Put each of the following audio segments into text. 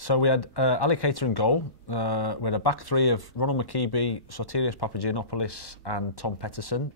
So we had uh, Keita in goal. Uh, we had a back three of Ronald Mukiibi, Sotirios Papagiannopoulos and Tom Pettersson.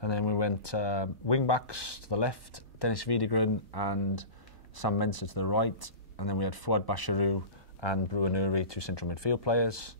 And then we went uh, wing backs to the left, Dennis Widgren and Sam Mensah to the right. And then we had Fouad Bachirou and Brwa Nouri, two central midfield players.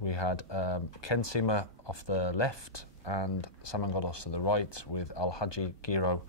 We had um, Ken Sema off the left and Saman Ghoddos to the right with Al Haji Giro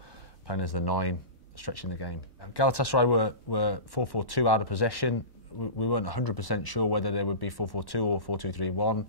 playing as the nine, stretching the game. Galatasaray were, were 4-4-2 out of possession. We, we weren't 100% sure whether they would be 4-4-2 or 4-2-3-1,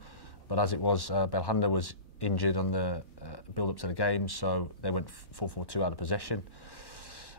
but as it was, uh, Belhanda was injured on the uh, build-up to the game, so they went 4-4-2 out of possession.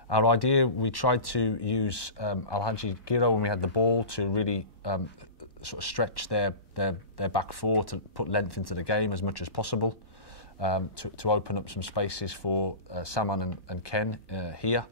Our idea, we tried to use um, Al Haji Giro when we had the ball to really um, sort of stretch their, their, their back four to put length into the game as much as possible, um, to, to open up some spaces for uh, Saman and, and Ken uh, here.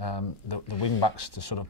Um, the, the wing backs to sort of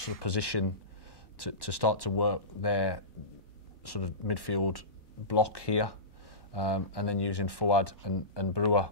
sort of position to, to start to work their sort of midfield block here, um, and then using Fouad and, and Brwa,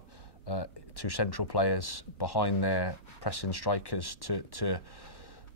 uh, two central players behind their pressing strikers to to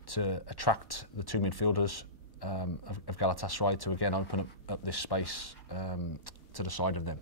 to attract the two midfielders um, of, of Galatasaray to again open up, up this space um, to the side of them.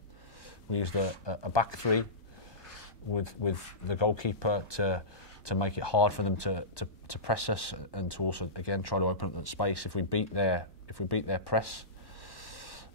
We used a, a back three with with the goalkeeper to to make it hard for them to, to, to press us and to also again try to open up that space. If we beat their if we beat their press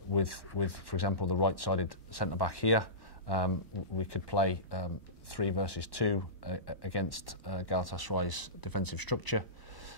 with with for example the right-sided centre back here, um, we could play um, three versus two uh, against uh, Galatasaray's defensive structure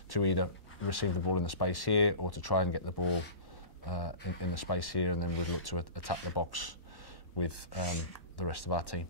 to either receive the ball in the space here or to try and get the ball uh, in, in the space here and then we'd look to attack the box with um, the rest of our team.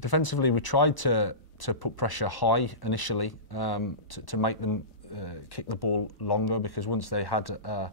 Defensively, we tried to to put pressure high initially um, to, to make them uh, kick the ball longer because once they had uh,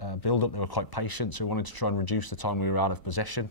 uh, build up, they were quite patient. So we wanted to try and reduce the time we were out of possession.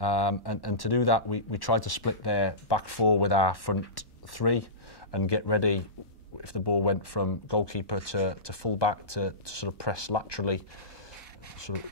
Um, and, and to do that, we, we tried to split their back four with our front three and get ready if the ball went from goalkeeper to, to full back to, to sort of press laterally sort of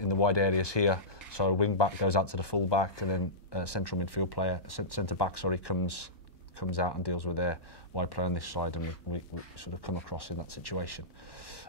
in the wide areas here. So wing back goes out to the full back and then a central midfield player, centre back, sorry, comes comes out and deals with their wide player on this side and we, we sort of come across in that situation.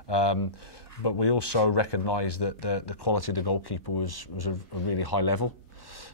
Um, but we also recognised that the, the quality of the goalkeeper was, was a, a really high level.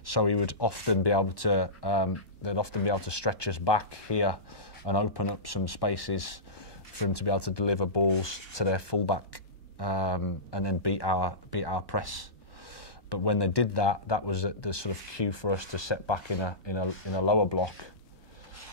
So he would often be able to, um, they'd often be able to stretch us back here and open up some spaces for him to be able to deliver balls to their fullback um, and then beat our beat our press. But when they did that, that was the sort of cue for us to set back in a in a in a lower block.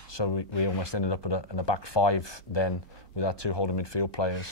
So we, we almost ended up in a, in a back five then with our two holding midfield players,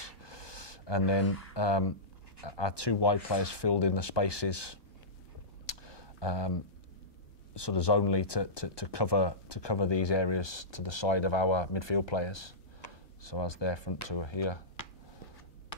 and then um, our two wide players filled in the spaces. Um, sort of zonally to, to, to cover to cover these areas to the side of our midfield players. So as their front two are here,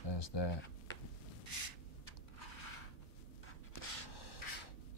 there's their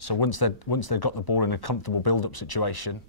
So once they once they got the ball in a comfortable build-up situation,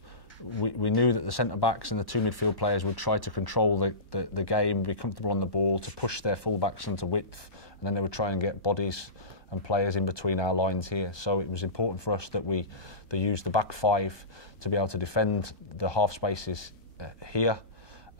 we, we knew that the centre backs and the two midfield players would try to control the, the, the game, be comfortable on the ball, to push their full backs into width, and then they would try and get bodies and players in between our lines here. So it was important for us that we they used the back five to be able to defend the half spaces uh, here.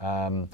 Um,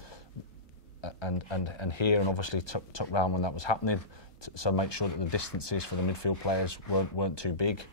and, and, and here and obviously took, took round when that was happening to, so make sure that the distances for the midfield players weren't, weren't too big.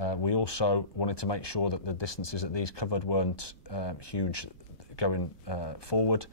Uh, we also wanted to make sure that the distances that these covered weren't uh, huge going uh, forward.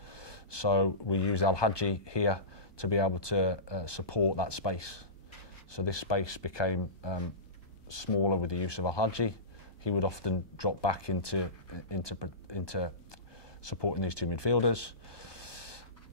So we used Alhaji here to be able to uh, support that space. So this space became um, smaller with the use of Alhaji. He would often drop back into into into supporting these two midfielders.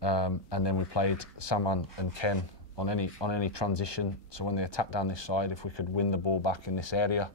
Um, and then we played Saman and Ken on any on any transition. So when they attacked down this side, if we could win the ball back in this area,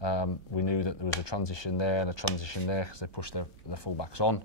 um, we knew that there was a transition there and a transition there because they pushed the, the fullbacks on,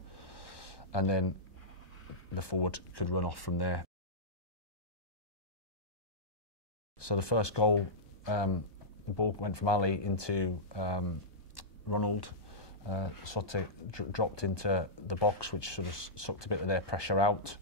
and then the forward could run off from there. So the first goal, um, the ball went from Aly into um, Ronald. Uh, Sotte dropped into the box, which sort of sucked a bit of their pressure out.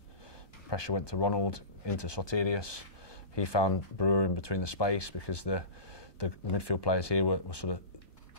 Pressure went to Ronald into Sotirios. He found Brwa in between the space because the, the, midfield players here were, were, sort of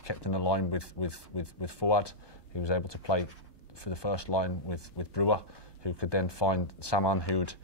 kept in a line with, with, with, with Fouad. He was able to play for the first line with, with Brwa, who could then find Saman, who'd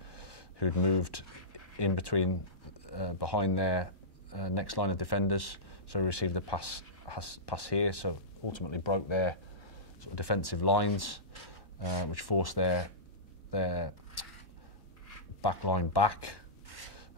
who'd moved in between uh, behind their uh, next line of defenders. So he received a pass, pass pass here. So ultimately broke their sort of defensive lines, uh, which forced their their back line back.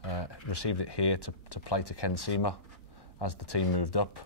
Uh, received it here to, to play to Ken Sema as the team moved up.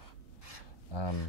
Um,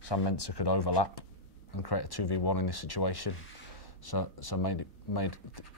Sam Mensah could overlap and create a 2v1 in this situation. So, so made, made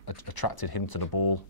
attracted him to the ball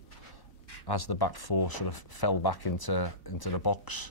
as the back four sort of fell back into, into the box.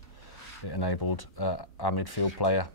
It enabled uh, our midfield player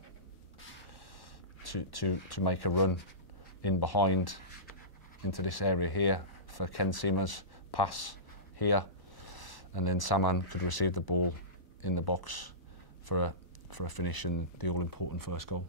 to, to, to make a run in behind into this area here for Ken Sema's pass here and then Saman could receive the ball in the box for a, for a finish and the all-important first goal.